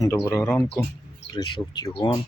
Доброго ранку. Прийшов Тігуан.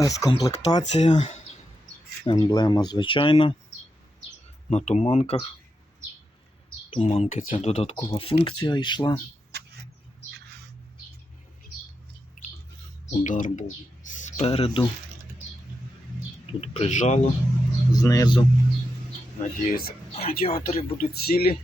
С-комплектація. Емблема звичайна. На туманках. Туманки це додаткова функція йшла. Удар був спереду. Тут прижало знизу. Надіюсь, радіатори будуть цілі.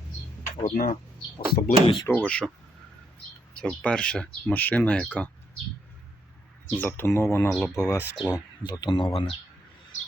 Одна особливість того, що це вперше машина, яка затонована лобове скло. Затоноване.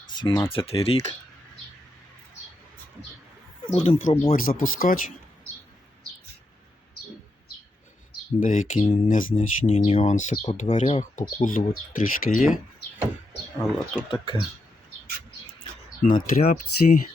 17 рік. Будемо пробувати запускати. Деякі незначні нюанси по дверях, по кузову трішки є. Але то таке. На тряпці.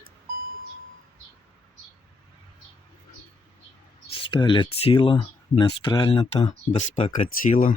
Стеля ціла, не стрельнята, безпека ціла.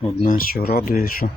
Одне, що радує, що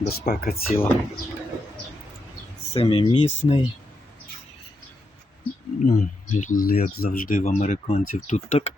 безпека ціла. Семимісний. Ну, як завжди в американців тут так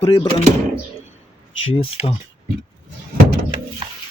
прибрано, чисто.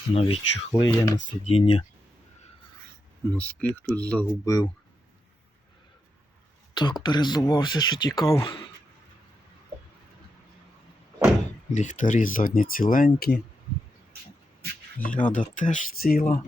Навіть чохли є на сидіння. Носки хтось загубив. Так перезувався, що тікав. Ліхтарі задні ціленькі. Ляда теж ціла.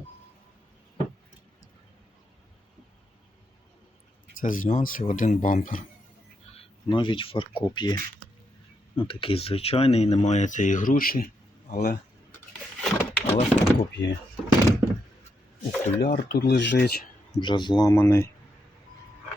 Це з нюансів один бампер. Навіть фаркоп є. Ну, такий звичайний, немає цієї груші, але, але фаркоп є. Окуляр тут лежить, вже зламаний,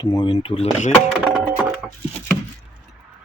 тому він тут лежить.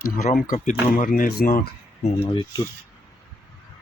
Грамка під номерний знак. Ну, навіть тут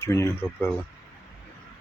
тюнінг робили.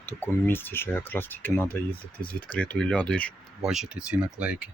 В такому місці, що якраз тільки треба їздити з відкритою лядою, щоб побачити ці наклейки.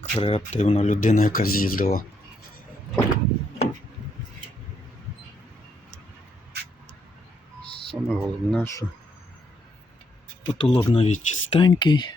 Креативна людина, яка з'їздила. Саме головне, що потолок навіть чистенький,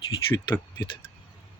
чуть-чуть так під,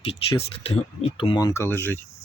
підчистити і туманка лежить.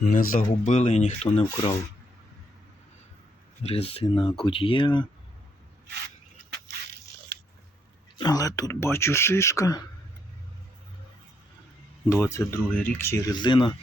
Не загубили і ніхто не вкрав. Резина Goodyear. Але тут бачу шишка. 22 рік чи резина.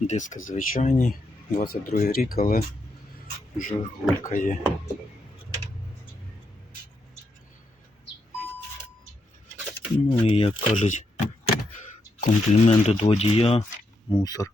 Диски звичайні. 22 рік, але вже гулька є. Ну і як кажуть, комплімент від водія мусор.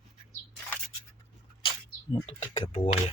Ну, то таке буває.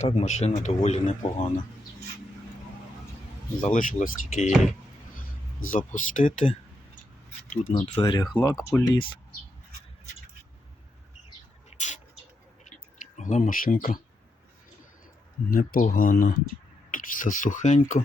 Так, машина доволі непогана. Залишилось тільки її запустити. Тут на дверях лак поліз. Але машинка непогана. Тут все сухенько.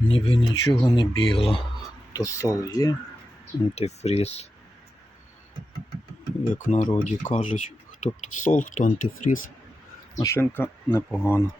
Ніби нічого не бігло. То сол є, антифріз. Як народі кажуть, хто то сол, хто антифріз. Машинка непогана.